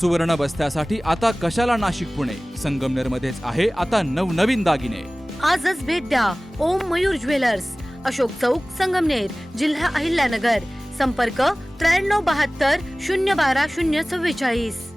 सुवर्ण बस्त्यासाठी आता कशाला नाशिक पुणे? संगमनेर मध्येच आहे आता नवनवीन दागिने. आजच भेट द्या ओम मयूर ज्वेलर्स. अशोक चौक संगमनेर जिल्हा अहिल्यानगर. संपर्क त्र्याण्णव बहात्तर शून्य बारा शून्य चव्वेचाळीस.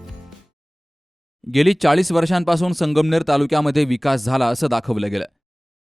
गेली चाळीस वर्षांपासून संगमनेर तालुक्यामध्ये विकास झाला असं दाखवलं गेलं.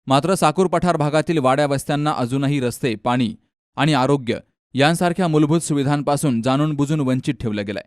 मात्र साकूर पठार भागातील वाड्या वस्त्यांना अजूनही रस्ते पाणी आणि आरोग्य यांसारख्या मूलभूत सुविधांपासून जाणून बुजून वंचित ठेवलं गेलंय.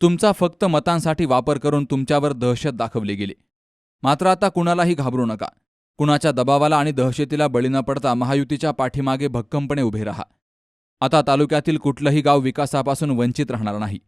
तुमचा फक्त मतांसाठी वापर करून तुमच्यावर दहशत दाखवली गेली. मात्र आता कुणालाही घाबरू नका. कुणाच्या दबावाला आणि दहशतीला बळी न पडता महायुतीच्या पाठीमागे भक्कमपणे उभे राहा. आता तालुक्यातील कुठलंही गाव विकासापासून वंचित राहणार नाही.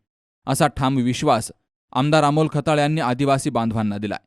असा ठाम विश्वास आमदार अमोल खताळ यांनी आदिवासी बांधवांना दिलाय.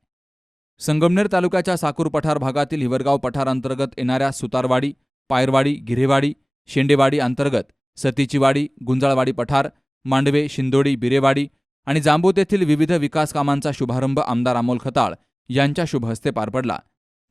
संगमनेर तालुक्याच्या साकूर पठार भागातील हिवरगाव पठारांतर्गत येणाऱ्या सुतारवाडी पायरवाडी गिरेवाडी शेंडेवाडी अंतर्गत सतीचीवाडी गुंजाळवाडी पठार मांडवे शिंदोडी बिरेवाडी आणि जांबूत येथील विविध विकास कामांचा शुभारंभ आमदार अमोल खताळ यांच्या शुभहस्ते पार पडला.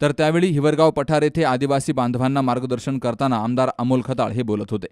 तर त्यावेळी हिवरगाव पठार येथे आदिवासी बांधवांना मार्गदर्शन करताना आमदार अमोल खताळ हे बोलत होते.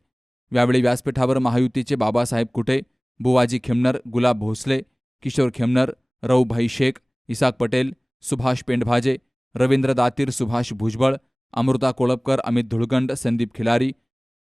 यावेळी व्यासपीठावर महायुतीचे बाबासाहेब कुटे बुवाजी खेमनर गुलाब भोसले किशोर खेमनर रऊभाई शेख इसाक पटेल सुभाष पेंडभाजे रवींद्र दातीर सुभाष भुजबळ अमृता कोळपकर अमित धुळगंड संदीप खिलारी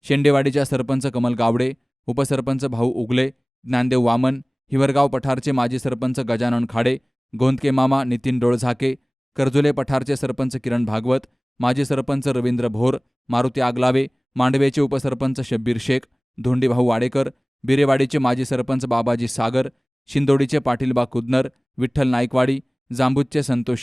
शेंडेवाडीच्या सरपंच कमल गावडे उपसरपंच भाऊ उगले ज्ञानदेव वामन हिवरगाव पठारचे माजी सरपंच गजानन खाडे गोंदके मामा नितीन डोळझाके कर्जुले पठारचे सरपंच किरण भागवत माजी सरपंच रवींद्र भोर मारुती आगलावे मांडवेचे उपसरपंच शब्बीर शेख धोंडीभाऊ वाडेकर बिरेवाडीचे माजी सरपंच बाबाजी सागर शिंदोडीचे पाटीलबा कुदनर विठ्ठल नाईकवाडी जांबूतचे संतोष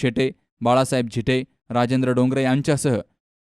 शेटे बाळासाहेब झिटे राजेंद्र डोंगरे यांच्यासह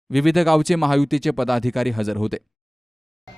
विविध गावचे महायुतीचे पदाधिकारी हजर होते.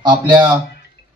आपल्या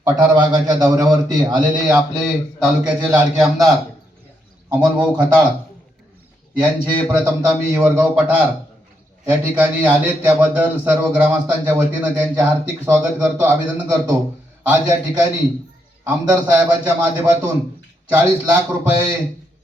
पठार भागाच्या दौऱ्यावरती आलेले आपले तालुक्याचे लाडके आमदार अमोलभाऊ खताळ यांचे प्रथमतः मी हिवरगाव पठार. या ठिकाणी आले त्याबद्दल सर्व ग्रामस्थांच्या वतीनं त्यांचे हार्दिक स्वागत करतो अभिनंदन करतो. आज या ठिकाणी आमदार साहेबांच्या माध्यमातून चाळीस लाख रुपये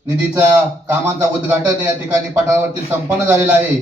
निधीचा कामाचा उद्घाटन या ठिकाणी पठारावरती संपन्न झालेला आहे.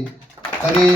तरी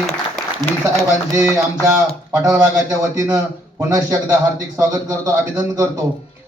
मी साहेबांचे आमच्या पठार भागाच्या वतीनं पुन्हा एकदा हार्दिक स्वागत करतो अभिनंदन करतो.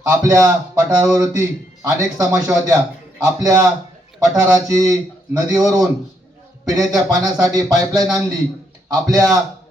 आपल्या पठारावरती अनेक समस्या होत्या. आपल्या पठाराची नदीवरून पिण्याच्या पाण्यासाठी पाईपलाईन आणली. आपल्या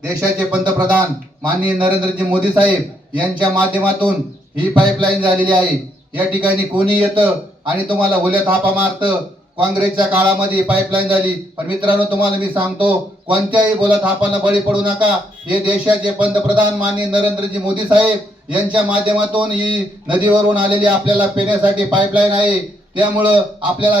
देशाचे पंतप्रधान माननीय नरेंद्रजी मोदी साहेब यांच्या माध्यमातून ही पाईपलाईन झालेली आहे. या ठिकाणी कोणी येतं आणि तुम्हाला ओल्या थापा मारतं काँग्रेसच्या काळामध्ये पाईपलाईन झाली. पण मित्रांनो तुम्हाला मी सांगतो कोणत्याही बोलत थापानं बळी पडू नका. हे देशाचे पंतप्रधान माननीय नरेंद्रजी मोदी साहेब यांच्या माध्यमातून ही नदीवरून आलेली आपल्याला पिण्यासाठी पाईपलाईन आहे. त्यामुळं आपल्याला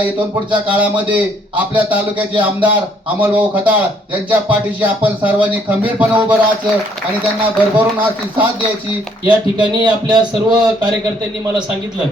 इथून पुढच्या काळामध्ये आपल्या तालुक्याचे आमदार अमोलभाऊ खताळ यांच्या पाठीशी आपण सर्वांनी खंबीरपणे उभं राहायचं आणि त्यांना भरभरून साथ द्यायची. या ठिकाणी आपल्या सर्व कार्यकर्त्यांनी मला सांगितलं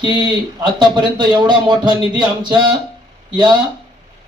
की आतापर्यंत एवढा मोठा निधी आमच्या या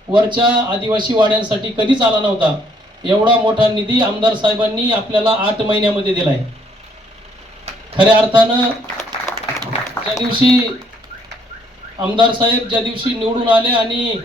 वरच्या आदिवासी वाड्यांसाठी कधीच आला नव्हता. एवढा मोठा निधी आमदार साहेबांनी आपल्याला आठ महिन्यामध्ये दिलाय. खऱ्या अर्थानं ज्या दिवशी आमदार साहेब ज्या दिवशी निवडून आले आणि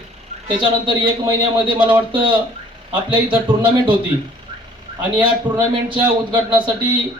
त्याच्यानंतर एक महिन्यामध्ये मला वाटतं आपल्या इथं टुर्नामेंट होती. आणि या टुर्नामेंटच्या उद्घाटनासाठी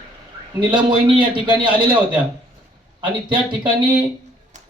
नीलम वहिनी या ठिकाणी आलेल्या होत्या. आणि त्या ठिकाणी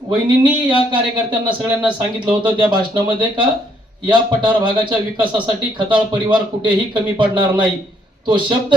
वहिनींनी या कार्यकर्त्यांना सगळ्यांना सांगितलं होतं त्या भाषणामध्ये का या पठार भागाच्या विकासासाठी खताळ परिवार कुठेही कमी पडणार नाही. तो शब्द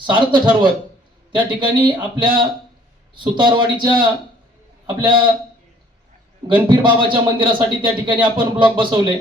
सार्थ ठरवत त्या ठिकाणी आपल्या सुतारवाडीच्या आपल्या गणपीर बाबाच्या मंदिरासाठी त्या ठिकाणी आपण ब्लॉक बसवले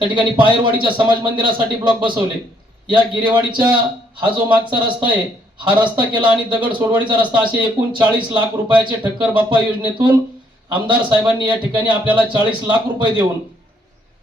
त्या ठिकाणी पायरवाडीच्या समाज मंदिरासाठी ब्लॉक बसवले. या गिरेवाडीच्या हा जो मागचा रस्ता आहे हा रस्ता केला आणि दगड सोडवणीचा रस्ता असे एकूण चाळीस लाख रुपयाचे ठक्कर बाप्पा योजनेतून आमदार साहेबांनी या ठिकाणी आपल्याला चाळीस लाख रुपये देऊन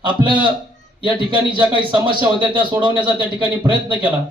आपल्या या ठिकाणी ज्या काही समस्या होत्या त्या सोडवण्याचा त्या ठिकाणी प्रयत्न केला.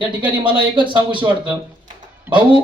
या ठिकाणी मला एकच सांगूशी वाटतं. भाऊ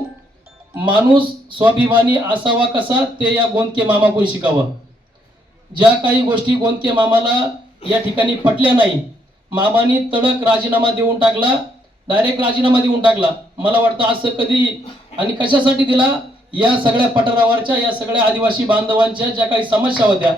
माणूस स्वाभिमानी असावा कसा ते या गोंदके मामाकडून शिकावं. ज्या काही गोष्टी गोंदके मामाला या ठिकाणी पटल्या नाही मामानी तडक राजीनामा देऊन टाकला डायरेक्ट राजीनामा देऊन टाकला. मला वाटतं असं कधी आणि कशासाठी दिला? या सगळ्या पठारावरच्या या सगळ्या आदिवासी बांधवांच्या ज्या काही समस्या होत्या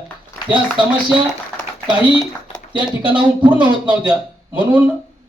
त्या समस्या काही त्या ठिकाणाहून पूर्ण होत नव्हत्या. म्हणून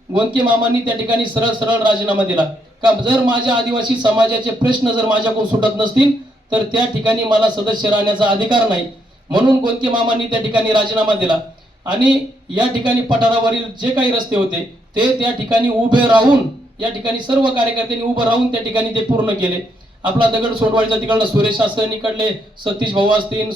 गोंदके मामांनी त्या ठिकाणी सरळ सरळ राजीनामा दिला. का जर माझ्या आदिवासी समाजाचे प्रश्न जर माझ्याकडून सुटत नसतील तर त्या ठिकाणी मला सदस्य राहण्याचा अधिकार नाही. म्हणून गोंदके मामांनी त्या ठिकाणी राजीनामा दिला. आणि या ठिकाणी पठारावरील जे काही रस्ते होते ते त्या ठिकाणी उभे राहून या ठिकाणी सर्व कार्यकर्त्यांनी उभं राहून त्या ठिकाणी ते पूर्ण केले. आपला दगड सोडवायचा तिकडनं सुरेश आसन इकडले सतीश भाऊ असतील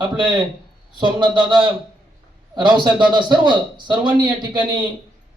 आपले सोमनाथ दादा रावसाहेब दादा सर्व सर्वांनी या ठिकाणी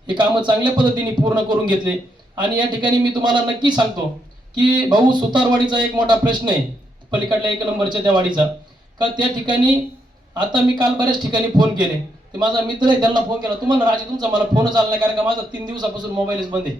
हे कामं चांगल्या पद्धतीने पूर्ण करून घेतले. आणि या ठिकाणी मी तुम्हाला नक्की सांगतो की भाऊ सुतारवाडीचा एक मोठा प्रश्न आहे पलीकडल्या एक नंबरच्या त्या वाडीचा. का त्या ठिकाणी आता मी काल बऱ्याच ठिकाणी फोन केले. ते माझा मित्र आहे त्यांना फोन केला. तुम्हाला राजे तुमचा मला फोनच आला नाही कारण का माझा तीन दिवसापासून मोबाईलच बंद आहे.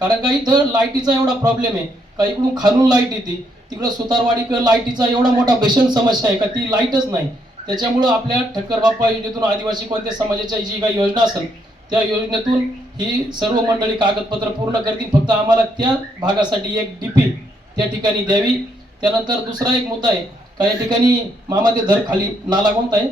कारण का इथं लाईटीचा एवढा प्रॉब्लेम आहे का इकडून खालून लाइट येते तिकडं सुतारवाडीकडे लाईटीचा एवढा मोठा भीषण समस्या आहे का ती लाईटच नाही. त्याच्यामुळं आपल्या ठक्कर बाप्पा योजनेतून आदिवासी कोणत्या समाजाच्या जी काही योजना असेल त्या योजनेतून ही सर्व मंडळी कागदपत्र पूर्ण करतील. फक्त आम्हाला त्या भागासाठी एक डीपी त्या ठिकाणी द्यावी. त्यानंतर दुसरा एक मुद्दा आहे का या ठिकाणी मामा ते धर खाली नाला कोणता आहे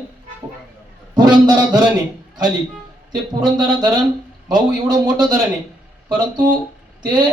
पुरंदरा धरण आहे खाली. ते पुरंदरा धरण भाऊ एवढं मोठं धरण आहे. परंतु ते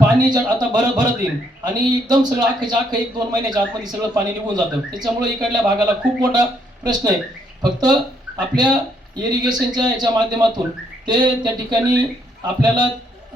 पाणी जे आता भर भरत येईल. आणि एकदम सगळं अख्ख्याच्या अख्खं एक दोन महिन्याच्या आतमध्ये सगळं पाणी निघून जातं. त्याच्यामुळे इकडल्या भागाला खूप मोठा प्रश्न आहे. फक्त आपल्या इरिगेशनच्या याच्या माध्यमातून ते त्या ठिकाणी आपल्याला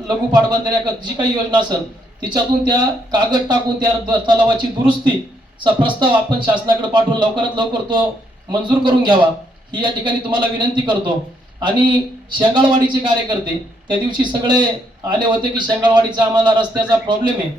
लघु पाटबंधाऱ्या जी काही योजना असेल तिच्यातून त्या कागद टाकून त्या द- तलावाची दुरुस्तीचा प्रस्ताव आपण शासनाकडे पाठवून लवकरात लवकर तो मंजूर करून घ्यावा. ही या ठिकाणी तुम्हाला विनंती करतो. आणि शेंगाळवाडीचे कार्यकर्ते त्या दिवशी सगळे आले होते की शेंगाळवाडीचा आम्हाला रस्त्याचा प्रॉब्लेम आहे.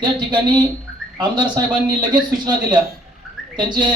त्या ठिकाणी आमदार साहेबांनी लगेच सूचना दिल्या. त्यांचे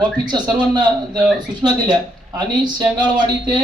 ऑफिसच्या सर्वांना सूचना दिल्या. आणि शेंगाळवाडी ते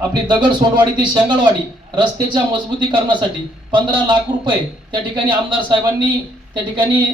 आपली दगड सोडवाडी ते शेंगाळवाडी रस्त्याच्या मजबूतीकरणासाठी पंधरा लाख रुपये त्या ठिकाणी आमदार साहेबांनी त्या ठिकाणी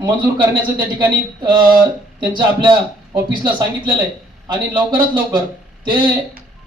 मंजूर करण्याचं त्या ठिकाणी त्यांच्या आपल्या ऑफिसला सांगितलेलं आहे. आणि लवकरात लवकर ते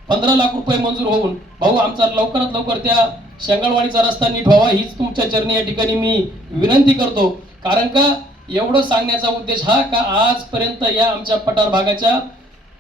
पंधरा लाख रुपये मंजूर होऊन भाऊ आमचा लवकरात लवकर त्या शेंगळवाडीचा रस्ता नीट व्हावा हीच तुमच्या चरणी या ठिकाणी मी विनंती करतो. कारण का एवढं सांगण्याचा उद्देश हा का आजपर्यंत या आमच्या पठार भागाच्या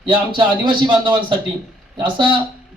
या आमच्या आदिवासी बांधवांसाठी असा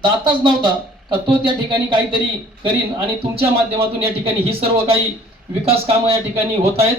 दाताच नव्हता का तो त्या ठिकाणी काहीतरी करीन आणि तुमच्या माध्यमातून या ठिकाणी ही सर्व काही विकास कामं या ठिकाणी होत आहेत.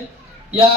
या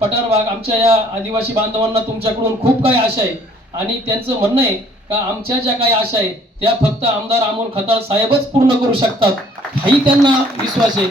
पठार भाग आमच्या या आदिवासी बांधवांना तुमच्याकडून खूप काही आशा आहे. आणि त्यांचं म्हणणं आहे का आमच्या ज्या काही आशा आहे त्या फक्त आमदार अमोल खताळ साहेबच पूर्ण करू शकतात. हाही त्यांना विश्वास आहे.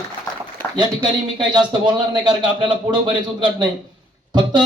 या ठिकाणी मी काही जास्त बोलणार नाही कारण का आपल्याला पुढं बरेच उद्घाट नाही फक्त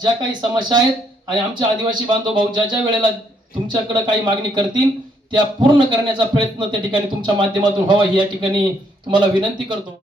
ज्या काही समस्या आहेत आणि आमच्या आदिवासी बांधव भाऊ ज्या ज्या वेळेला तुमच्याकडे काही मागणी करतील त्या पूर्ण करण्याचा प्रयत्न त्या ठिकाणी तुमच्या माध्यमातून व्हावा ही या ठिकाणी तुम्हाला विनंती करतो.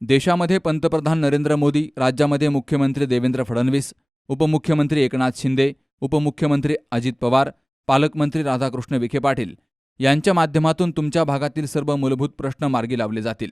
देशामध्ये पंतप्रधान नरेंद्र मोदी राज्यामध्ये मुख्यमंत्री देवेंद्र फडणवीस उपमुख्यमंत्री एकनाथ शिंदे उपमुख्यमंत्री अजित पवार पालकमंत्री राधाकृष्ण विखे पाटील यांच्या माध्यमातून तुमच्या भागातील सर्व मूलभूत प्रश्न मार्गी लावले जातील.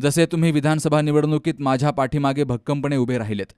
जसे तुम्ही विधानसभा निवडणुकीत माझ्या पाठीमागे भक्कमपणे उभे राहिलेत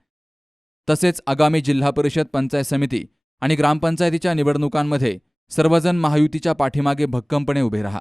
तसेच आगामी जिल्हा परिषद पंचायत समिती आणि ग्रामपंचायतीच्या निवडणुकांमध्ये सर्वजण महायुतीच्या पाठीमागे भक्कमपणे उभे राहा.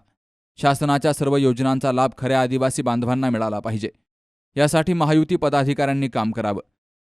शासनाच्या सर्व योजनांचा लाभ खऱ्या आदिवासी बांधवांना मिळाला पाहिजे. यासाठी महायुती पदाधिकाऱ्यांनी काम करावं.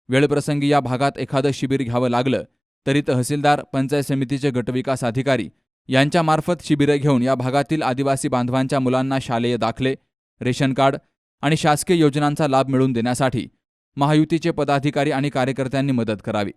वेळप्रसंगी या भागात एखादं शिबिर घ्यावं लागलं तरी तहसीलदार पंचायत समितीचे गटविकास अधिकारी यांच्यामार्फत शिबिरं घेऊन या भागातील आदिवासी बांधवांच्या मुलांना शालेय दाखले रेशन कार्ड आणि शासकीय योजनांचा लाभ मिळवून देण्यासाठी महायुतीचे पदाधिकारी आणि कार्यकर्त्यांनी मदत करावी.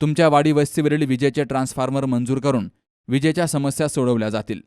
तुमच्या वाडी वस्तीवरील विजेचे ट्रान्सफॉर्मर मंजूर करून विजेच्या समस्या सोडवल्या जातील.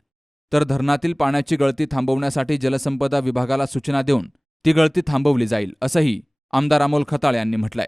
तर धरणातील पाण्याची गळती थांबवण्यासाठी जलसंपदा विभागाला सूचना देऊन ती गळती थांबवली जाईल असंही आमदार अमोल खताळ यांनी म्हटलंय.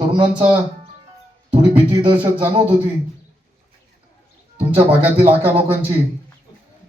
तरुणांचा थोडी भीती दहशत जाणवत होती. तुमच्या भागातील आका लोकांची.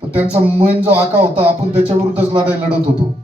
त्यांचा मेन जो आका होता आपण त्याच्या विरुद्धच लढाई लढत होतो.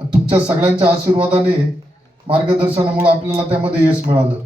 तुमच्या सगळ्यांच्या आशीर्वादाने मार्गदर्शनामुळे आपल्याला त्यामध्ये यश मिळालं.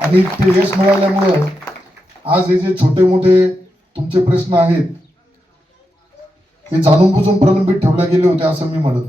आणि ते यश मिळाल्यामुळं आज हे जे छोटे मोठे तुमचे प्रश्न आहेत. हे जाणून बुजून प्रलंबित ठेवले गेले होते असं मी म्हणत.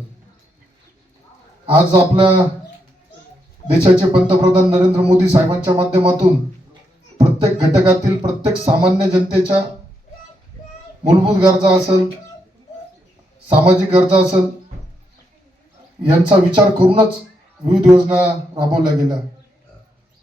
आज आपल्या देशाचे पंतप्रधान नरेंद्र मोदी साहेबांच्या माध्यमातून प्रत्येक घटकातील प्रत्येक सामान्य जनतेच्या मूलभूत गरजा असेल सामाजिक गरजा असेल यांचा विचार करूनच विविध योजना राबवल्या गेल्या.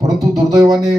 परंतु दुर्दैवाने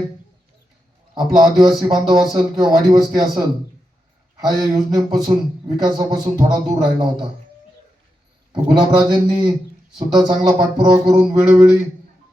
आपला आदिवासी बांधव असेल किंवा वाडी वस्ती असेल हा या योजनेपासून विकासापासून थोडा दूर राहिला होता. तर गुलाबराजेंनी सुद्धा चांगला पाठपुरावा करून वेळोवेळी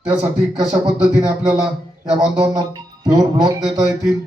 त्यासाठी कशा पद्धतीने आपल्याला या बांधवांना प्युअर ब्लॉक देता येतील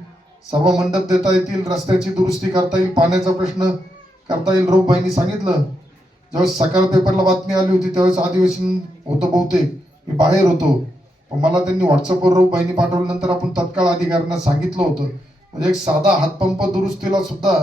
सभा मंडप देता येतील रस्त्याची दुरुस्ती करता येईल पाण्याचा प्रश्न करता येईल रोगबाईंनी सांगितलं. ज्यावेळेस सकाळ पेपरला बातमी आली होती त्यावेळेस अधिवेशन होतं बहुतेक. मी बाहेर होतो. मला त्यांनी व्हॉट्सअपवर रोगबाईंनी पाठवल्यानंतर आपण तत्काळ अधिकाऱ्यांना सांगितलं होतं. म्हणजे एक साधा हातपंप दुरुस्तीला सुद्धा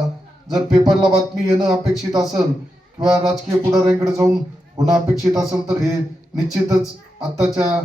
जर पेपरला बातमी येणं अपेक्षित असेल किंवा राजकीय पुढाऱ्यांकडे जाऊन होणं अपेक्षित असेल तर हे निश्चितच आत्ताच्या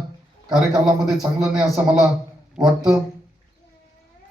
कार्यकालामध्ये चांगलं नाही असं मला वाटतं.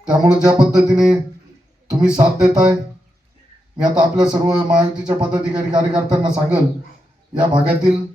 त्यामुळे ज्या पद्धतीने तुम्ही साथ देताय मी आता आपल्या सर्व महायुतीच्या पदाधिकारी कार्यकर्त्यांना सांगेल या भागातील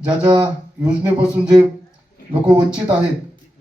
ज्या ज्या योजनेपासून जे लोक वंचित आहेत.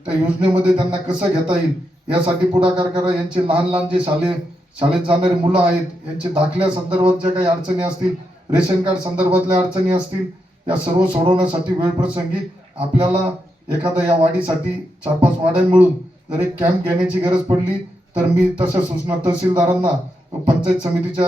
त्या योजनेमध्ये त्यांना कसं घेता येईल यासाठी पुढाकार करा. यांचे लहान लहान जे शाले शाळेत जाणारे मुलं आहेत यांचे दाखल्या संदर्भात ज्या काही अडचणी असतील रेशन कार्ड संदर्भातल्या अडचणी असतील या सर्व सोडवण्यासाठी वेळप्रसंगी आपल्याला एखाद्या या वाढीसाठी चार पाच वाड्या मिळून जर एक कॅम्प घेण्याची गरज पडली तर मी तशा सूचना तहसीलदारांना पंचायत समितीच्या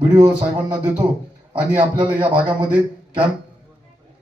व्हिडिओ साहेबांना देतो आणि आपल्याला या भागामध्ये कॅम्प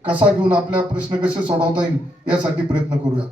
कसा घेऊन आपल्या प्रश्न कसे सोडवता येईल यासाठी प्रयत्न करूया.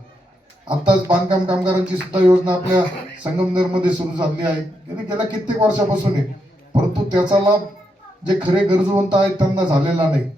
आत्ताच बांधकाम कामगारांची सुद्धा योजना आपल्या संगमनेरमध्ये सुरू झाली आहे. गेल्या कित्येक वर्षापासून आहे. परंतु त्याचा लाभ जे खरे गरजवंत आहेत त्यांना झालेला नाही.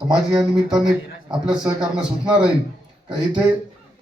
तर माझी या निमित्ताने आपल्या सहकार्यांना सूचना राहील का इथे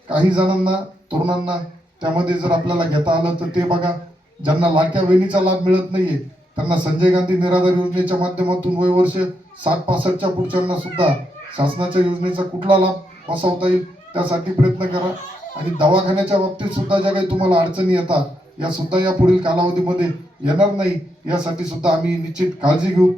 काही जणांना तरुणांना त्यामध्ये जर आपल्याला घेता आलं तर ते बघा ज्यांना लाडक्या वेणीचा लाभ मिळत नाहीये त्यांना संजय गांधी निराधार योजनेच्या माध्यमातून वय वर्ष साठ पासष्टच्या पुढच्यांना सुद्धा शासनाच्या योजनेचा कुठला लाभ बसवता येईल त्यासाठी प्रयत्न करा. आणि दवाखान्याच्या बाबतीत सुद्धा ज्या काही तुम्हाला अडचणी येतात या सुद्धा या पुढील कालावधीमध्ये येणार नाही. यासाठी सुद्धा आम्ही निश्चित काळजी घेऊ.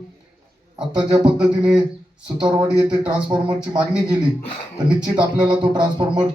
आता ज्या पद्धतीने सुतारवाडी येथे ट्रान्सफॉर्मरची मागणी केली तर निश्चित आपल्याला तो ट्रान्सफॉर्मर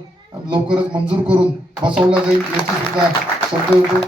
लवकरच मंजूर करून बसवला जाईल याची सुद्धा शब्द होतो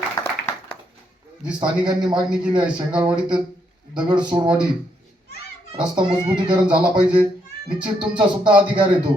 जी स्थानिकांनी मागणी केली आहे शेंगारवाडी ते दगड सोडवाडी रस्ता मजबूतीकरण झाला पाहिजे. निश्चित तुमचा सुद्धा अधिकार येतो.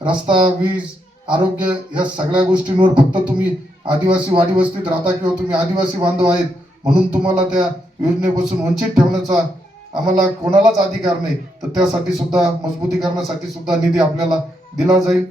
रस्ता वीज आरोग्य या सगळ्या गोष्टींवर फक्त तुम्ही आदिवासी वाडी वस्तीत राहता किंवा तुम्ही आदिवासी बांधव आहेत म्हणून तुम्हाला त्या योजनेपासून वंचित ठेवण्याचा आम्हाला कोणालाच अधिकार नाही. तर त्यासाठी सुद्धा मजबूतीकरणासाठी सुद्धा निधी आपल्याला दिला जाईल.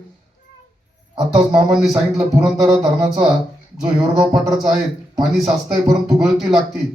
आताच मामांनी सांगितलं पुरंदरा धरणाचा जो योरगाव पाटराचा आहे पाणी साचतंय परंतु गळती लागती.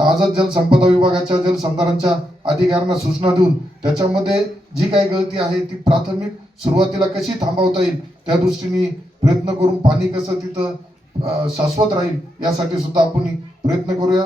तर आजच जलसंपदा विभागाच्या जलसंधारणच्या अधिकाऱ्यांना सूचना देऊन त्याच्यामध्ये जी काही गळती आहे ती प्राथमिक सुरुवातीला कशी थांबवता येईल त्या दृष्टीने प्रयत्न करून पाणी कसं तिथं शाश्वत राहील यासाठी सुद्धा आपण प्रयत्न करूया.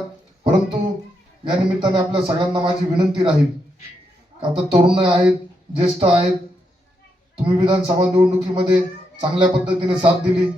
परंतु या निमित्ताने आपल्या सगळ्यांना माझी विनंती राहील आता तरुण आहेत ज्येष्ठ आहेत तुम्ही विधानसभा निवडणुकीमध्ये चांगल्या पद्धतीने साथ दिली.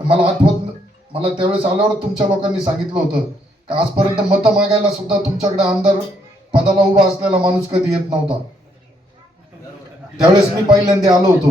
मला आठवत मला त्यावेळेस आल्यावर तुमच्या लोकांनी सांगितलं होतं आजपर्यंत मतं मागायला सुद्धा तुमच्याकडे आमदार पदाला उभा असलेला माणूस कधी येत नव्हता? त्यावेळेस मी पहिल्यांदा आलो होतो.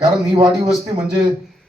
कारण ही वाडी वस्ती म्हणजे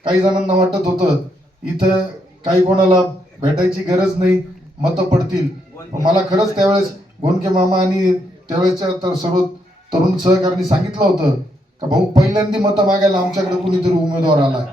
काही जणांना वाटत होतं इथं काही कोणाला भेटायची गरज नाही मतं पडतील. पण मला खरंच त्यावेळेस गोंडके मामा आणि त्यावेळेसच्या तर सर्व तरुण सहकारांनी सांगितलं होतं का भाऊ पहिल्यांदा मतं मागायला आमच्याकडे कुणीतरी उमेदवार आला.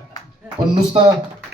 पण नुसता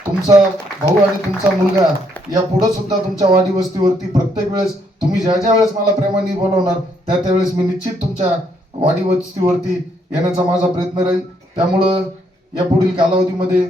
तुमचा भाऊ आणि तुमचा मुलगा या पुढे सुद्धा तुमच्या वाडीवस्तीवरती प्रत्येक वेळेस तुम्ही ज्या ज्या वेळेस मला प्रेमाने बोलवणार त्या त्यावेळेस मी निश्चित तुमच्या वाडीवस्तीवरती येण्याचा माझा प्रयत्न राहील. त्यामुळं या पुढील कालावधीमध्ये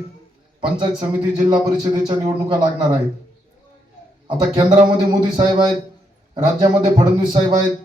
पंचायत समिती जिल्हा परिषदेच्या निवडणुका लागणार आहेत. आता केंद्रामध्ये मोदी साहेब आहेत राज्यामध्ये फडणवीस साहेब आहेत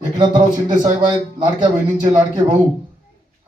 एकनाथराव शिंदे साहेब आहेत लाडक्या बहिणींचे लाडके भाऊ.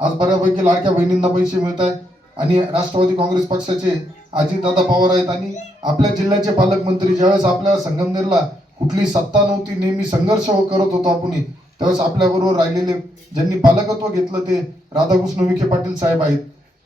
आज बऱ्यापैकी लाडक्या बहिणींना पैसे मिळत आहेत आणि राष्ट्रवादी काँग्रेस पक्षाचे अजितदादा पवार आहेत आणि आपल्या जिल्ह्याचे पालकमंत्री ज्यावेळेस आपल्या संगमनेरला कुठली सत्ता नव्हती नेहमी संघर्ष हो- करत होतो आपण त्यावेळेस आपल्याबरोबर राहिलेले ज्यांनी पालकत्व घेतलं ते राधाकृष्ण विखे पाटील साहेब आहेत.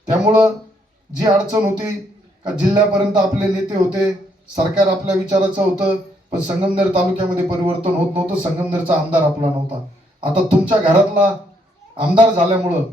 त्यामुळं जी अडचण होती का जिल्ह्यापर्यंत आपले नेते होते सरकार आपल्या विचाराचं होतं पण संगमनेर तालुक्यामध्ये परिवर्तन होत नव्हतं संगमनेरचा आमदार आपला नव्हता. आता तुमच्या घरातला आमदार झाल्यामुळं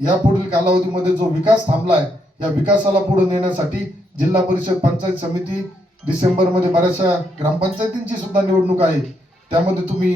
या पुढील कालावधीमध्ये जो विकास थांबलाय या विकासाला पुढे नेण्यासाठी जिल्हा परिषद पंचायत समिती डिसेंबरमध्ये बऱ्याचशा ग्रामपंचायतींची सुद्धा निवडणूक आहे. त्यामध्ये तुम्ही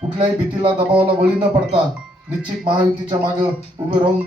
कुठल्याही भीतीला दबावाला बळी न पडता निश्चित महायुतीच्या मागे उभे राहून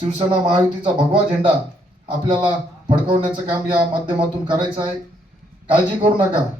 शिवसेना महायुतीचा भगवा झेंडा आपल्याला फडकवण्याचं काम या माध्यमातून करायचं आहे. काळजी करू नका.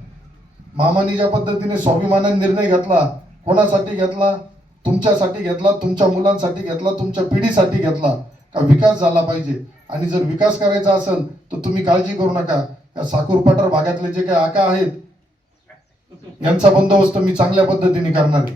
मामानी ज्या पद्धतीने स्वाभिमानाने निर्णय घेतला कोणासाठी घेतला तुमच्यासाठी घेतला तुमच्या मुलांसाठी घेतला तुमच्या पिढीसाठी घेतला का विकास झाला पाहिजे? आणि जर विकास करायचा असेल तर तुम्ही काळजी करू नका. या साकूर पठार भागातले जे काही आका आहेत यांचा बंदोबस्त मी चांगल्या पद्धतीने करणार आहे.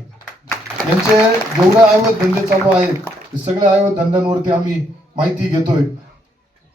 यांचे जेवढे अवैध धंदे चालू आहेत ते सगळ्या अवैध धंद्यांवरती आम्ही माहिती घेतोय.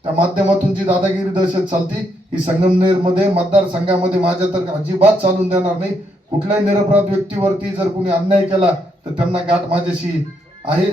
त्या माध्यमातून जी दादागिरी दहशत चालती ही संगमनेरमध्ये मतदारसंघामध्ये माझ्या तर अजिबात चालून देणार नाही. कुठल्याही निरपराध व्यक्तीवरती जर कोणी अन्याय केला तर त्यांना गाठ माझ्याशी आहे.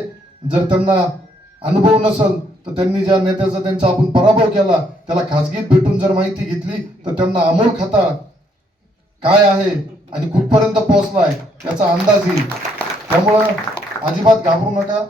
जर त्यांना अनुभव नसल तर त्यांनी ज्या नेत्याचा त्यांचा आपण पराभव केला त्याला खासगीत भेटून जर माहिती घेतली तर त्यांना अमोल खाता काय आहे आणि कुठपर्यंत पोहोचलाय याचा अंदाज येईल. त्यामुळं अजिबात घाबरू नका.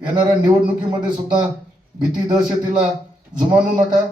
येणाऱ्या निवडणुकीमध्ये सुद्धा भीती दहशतीला जुमानू नका.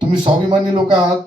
तुम्ही स्वाभिमानी लोक आहात.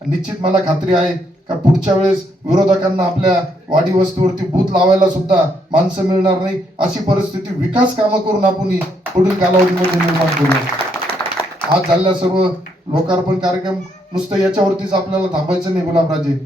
निश्चित मला खात्री आहे का पुढच्या वेळेस विरोधकांना आपल्या वाडी वस्तीवरती बूथ लावायला सुद्धा माणसं मिळणार नाही. अशी परिस्थिती विकास कामं करून आपण पुढील कालावधीमध्ये निर्माण करूया आज झालेला सर्व लोकार्पण कार्यक्रम नुसतं याच्यावरतीच आपल्याला थांबायचं नाही गुलाबराजे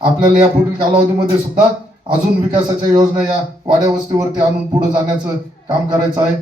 आपल्याला या पुढील कालावधीमध्ये सुद्धा अजून विकासाच्या योजना या वाड्या वस्तीवरती आणून पुढे जाण्याचं काम करायचं आहे.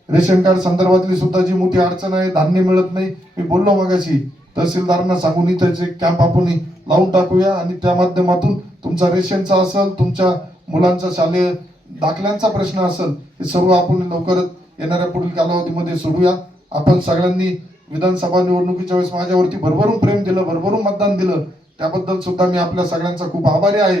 रेशन कार्ड संदर्भातली सुद्धा जी मोठी अडचण आहे धान्य मिळत नाही. मी बोललो मगाशी तहसीलदारांना सांगून त्याचे कॅम्प आपण लावून टाकूया आणि त्या माध्यमातून तुमचा रेशनचा असेल तुमच्या मुलांचा शालेय दाखल्यांचा प्रश्न असेल हे सर्व आपण लवकरच येणाऱ्या पुढील कालावधीमध्ये सोडूया. आपण सगळ्यांनी विधानसभा निवडणुकीच्या वेळेस माझ्यावरती भरभरून प्रेम दिलं भरभरून मतदान दिलं. त्याबद्दल सुद्धा मी आपल्या सगळ्यांचा खूप आभारी आहे.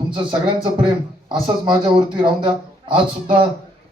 तुमचं सगळ्यांचं प्रेम असंच माझ्यावरती राहून द्या. आज सुद्धा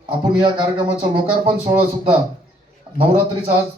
आपण या कार्यक्रमाचा लोकार्पण सोहळा सुद्धा नवरात्रीचा आज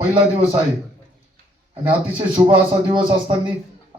पहिला दिवस आहे. आणि अतिशय शुभ असा दिवस असताना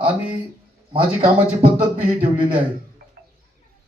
आणि माझी कामाची पद्धत बी ही ठेवलेली आहे.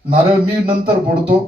नारळ मी नंतर फोडतो.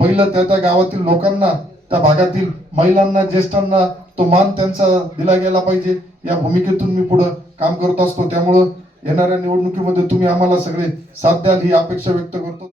पहिलं त्या त्या गावातील लोकांना त्या भागातील महिलांना ज्येष्ठांना तो मान त्यांचा दिला गेला पाहिजे. या भूमिकेतून मी पुढं काम करत असतो. त्यामुळं येणाऱ्या निवडणुकीमध्ये तुम्ही आम्हाला सगळे साथ द्याल ही अपेक्षा व्यक्त करतो.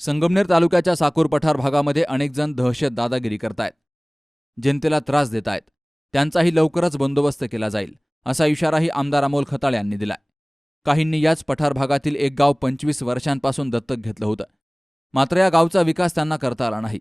संगमनेर तालुक्याच्या साकूर पठार भागामध्ये अनेक जण दहशत दादागिरी करतायत. जनतेला त्रास देत आहेत त्यांचाही लवकरच बंदोबस्त केला जाईल. असा इशाराही आमदार अमोल खताळ यांनी दिलाय. काहींनी याच पठार भागातील एक गाव पंचवीस वर्षांपासून दत्तक घेतलं होतं. मात्र या गावचा विकास त्यांना करता आला नाही.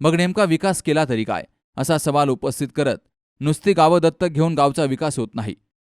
मग नेमका विकास केला तरी काय? असा सवाल उपस्थित करत नुसती गावं दत्तक घेऊन गावचा विकास होत नाही.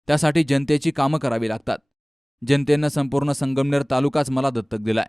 त्यासाठी जनतेची कामं करावी लागतात. जनतेनं संपूर्ण संगमनेर तालुकाच मला दत्तक दिलाय.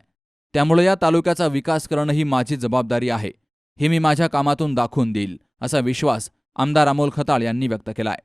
त्यामुळे या तालुक्याचा विकास करणं ही माझी जबाबदारी आहे. हे मी माझ्या कामातून दाखवून देईल असा विश्वास आमदार अमोल खताळ यांनी व्यक्त केलाय.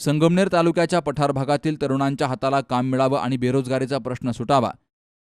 संगमनेर तालुक्याच्या पठार भागातील तरुणांच्या हाताला काम मिळावं आणि बेरोजगारीचा प्रश्न सुटावा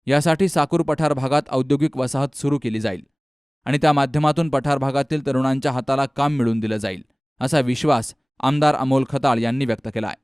यासाठी साकूर पठार भागात औद्योगिक वसाहत सुरू केली जाईल आणि त्या माध्यमातून पठार भागातील तरुणांच्या हाताला काम मिळवून दिलं जाईल असा विश्वास आमदार अमोल खताळ यांनी व्यक्त केलाय.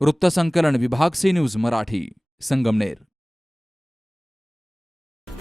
वृत्तसंकलन विभाग सी न्यूज मराठी संगमनेर.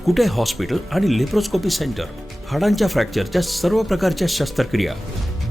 कुठे हॉस्पिटल आणि लेप्रोस्कोपी सेंटर? हाडांच्या फ्रॅक्चरच्या सर्व प्रकारच्या शस्त्रक्रिया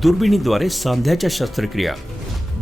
दुर्बिणीद्वारे सांध्याच्या शस्त्रक्रिया